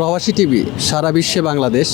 প্রবাসী টিভি সারা বিশ্বে বাংলাদেশ।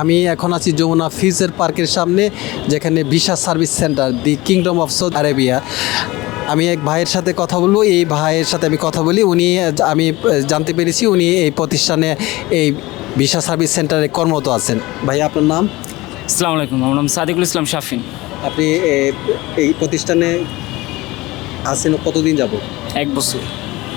আমি এখন আছি যমুনা ফিউচার পার্কের সামনে যেখানে visa service centre the kingdom of Saudi Arabia. আমি এক ভাইয়ের সাথে কথা বলব এই ভাইয়ের সাথে আমি কথা বলি। উনি আমি জানতে পেরেছি উনি এই প্রতিষ্ঠানে এই ভিসা সার্ভিস সেন্টারে কর্মরত আছেন। ভাই আপনার নাম? আসসালামু আলাইকুম আমার নাম সাদিকুল ইসলাম শাফিন। আপনি এই প্রতিষ্ঠানে আছেন কতদিন যাব এক বছর।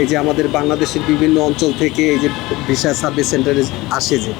এই যে আমাদের বাংলাদেশের বিভিন্ন অঞ্চল থেকে এই যে ভিসা সার্ভিস সেন্টারে আসে যে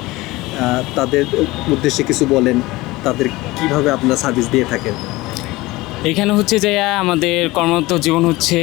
তাদের উদ্দেশ্যে কিছু বলেন, তাদের কীভাবে আপনারা সার্ভিস দিয়ে থাকেন? এখানে হচ্ছে যে, আমাদের কর্মরত জীবন হচ্ছে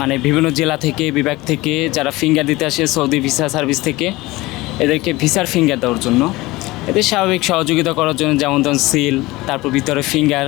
মানে বিভিন্ন জেলা থেকে, বিভাগ থেকে যারা ফিঙ্গার দিতে আসে সৌদি ভিসা সার্ভিস থেকে, এদেরকে ভিসার ফিঙ্গার দেওয়ার জন্য। এদের স্বাভাবিক সহযোগিতা করার জন্য যেমন ধরুন সিল তারপর ভিতরে ফিঙ্গার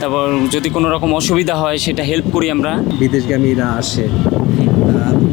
তারপর যদি কোনো রকম অসুবিধা হয়, সেটা হেল্প করি আমরা। বিদেশগামীরা আসে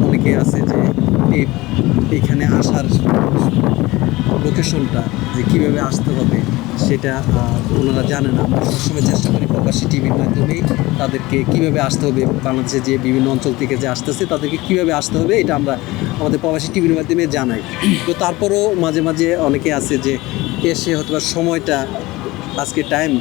অনেকে আছে যে এই এইখানে আসার লোকেশনটা যে কীভাবে আসতে হবে, সেটা ওনারা জানে না। আমরা সবসময় চেষ্টা করি প্রবাসী টিভির মাধ্যমেই তাদেরকে কীভাবে আসতে হবে, বাংলাদেশে যে বিভিন্ন অঞ্চল থেকে যে আসতেছে, তাদেরকে কীভাবে আসতে হবে, এটা আমরা আমাদের প্রবাসী টিভির মাধ্যমে জানাই। তো তারপরেও মাঝে মাঝে অনেকে আছে যে এসে হয়তো সময়টা, আজকে টাইম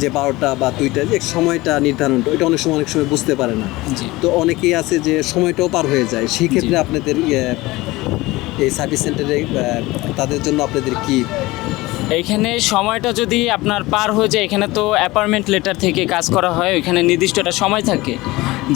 যে বারোটা বা দুইটা যে সময়টা নির্ধারণটা এটা অনেক সময় অনেক সময় বুঝতে পারে না। তো অনেকেই আছে যে সময়টাও পার হয়ে যায়। সেই ক্ষেত্রে আপনাদের ইয়ে, এই সার্ভিস সেন্টারে তাদের জন্য আপনাদের কি এইখানে সময়টা যদি আপনার পার হয়ে যায়, এখানে তো অ্যাপার্টমেন্ট লেটার থেকে কাজ করা হয়, ওইখানে নির্দিষ্ট একটা সময় থাকে।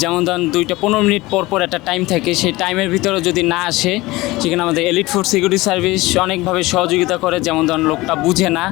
যেমন ধরুন দুইটা পনেরো মিনিট পর পর একটা টাইম থাকে, সেই টাইমের ভিতরে যদি না আসে, সেখানে আমাদের এলিট ফুড সিকিউরিটি সার্ভিস অনেকভাবে সহযোগিতা করে। যেমন ধরুন লোকটা বুঝে না,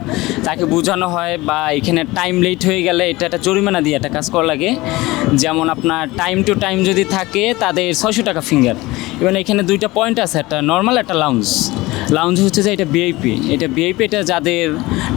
তাকে বোঝানো হয় বা এখানে টাইম লেট হয়ে গেলে এটা একটা জরিমানা দিয়ে একটা কাজ করা লাগে। যেমন আপনার টাইম টু টাইম যদি থাকে, তাদের ছয়শো টাকা ফিঙ্গার এবং এখানে দুইটা পয়েন্ট আছে, একটা নর্মাল একটা লাউঞ্জ লাউঞ্জ হচ্ছে যে এটা বিআইপি এটা বিআইপি এটা যাদের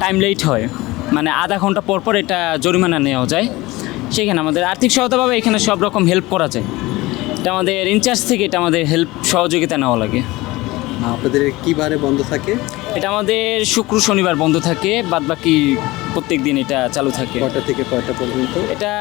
টাইম লেট হয় মানে আধা ঘণ্টা পর পর এটা জরিমানা নেওয়া যায়। সেখানে আমাদের আর্থিক সহায়তা পাবে, এখানে সব রকম হেল্প করা যায়। এটা আমাদের ইনচার্জ থেকে এটা আমাদের হেল্প সহযোগিতা নেওয়া লাগে। আপনাদের কি বারে বন্ধ থাকে? এটা আমাদের শুক্র শনিবার বন্ধ থাকে বাদ বাকি প্রত্যেক দিন এটা চালু থাকে। কয়টা থেকে কয়টা পর্যন্ত? এটা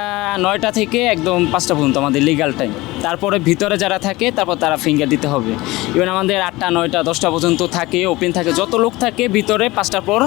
নয়টা থেকে একদম পাঁচটা পর্যন্ত আমাদের লিগাল টাইম তারপরে ভিতরে যারা থাকে তারপর তারা ফিঙ্গার দিতে হবে। ইভেন আমাদের আটটা নয়টা দশটা পর্যন্ত থাকে ওপেন থাকে। যত লোক থাকে ভিতরে পাঁচটার পর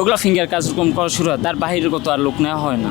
ওগুলো ফিঙ্গার কাজকর্ম করা শুরু হয়। তার বাহিরের কত আর লোক নেওয়া হয় না।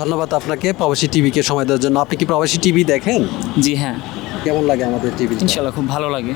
ধন্যবাদ আপনাকে। প্রবাসী টিভিকে সময় দেওয়ার জন্য। আপনি কি প্রবাসী টিভি দেখেন? জি হ্যাঁ। কেমন লাগে আমাদের টিভি ইনশাল্লাহ খুব ভালো লাগে।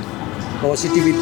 প্রবাসী টিভির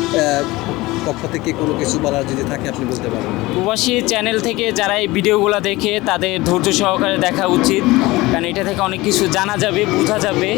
পক্ষ থেকে কোনো কিছু বলার যদি থাকে আপনি বলতে পারেন। প্রবাসী চ্যানেল থেকে যারা এই ভিডিওগুলো দেখে তাদের ধৈর্য সহকারে দেখা উচিত। কারণ এটা থেকে অনেক কিছু জানা যাবে বোঝা যাবে।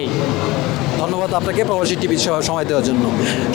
এই। ধন্যবাদ আপনাকে প্রবাসী টিভি সময় দেওয়ার জন্য।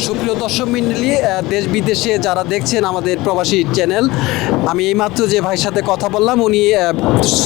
সুপ্রিয় দর্শক মণ্ডলী আহ, দেশ বিদেশে যারা দেখছেন আমাদের প্রবাসী চ্যানেল আমি এইমাত্র যে ভাইয়ের সাথে কথা বললাম উনি আহ,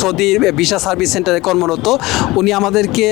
সৌদি ভিসা সার্ভিস সেন্টারে কর্মরত। উনি আমাদেরকে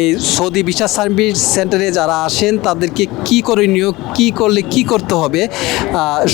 এই সৌদি ভিসা সার্ভিস সেন্টারে যারা আসেন তাদেরকে কি করে নিয়োগ কি করলে কি করতে হবে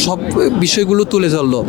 সব বিষয়গুলো তুলে ধরলো।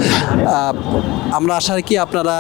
আমরা আশা রাখি আপনারা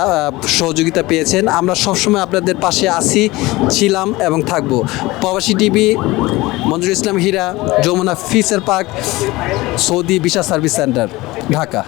সহযোগিতা পেয়েছেন। আমরা সবসময় আপনাদের পাশে আছি ছিলাম এবং থাকব। প্রবাসী TV Manjur Islam Hira Jamuna future park Saudi visa service centre Dhaka.